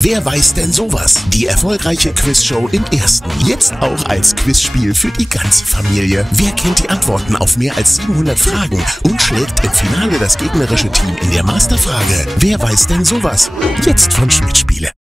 Wer weiß denn sowas? Die erfolgreiche Quizshow im ersten. Jetzt auch als Quizspiel für die ganze Familie. Wer kennt die Antworten auf mehr als 700 Fragen und schlägt im Finale das gegnerische Team in der Masterfrage? Wer weiß denn sowas? Jetzt von Schmidt Spiele.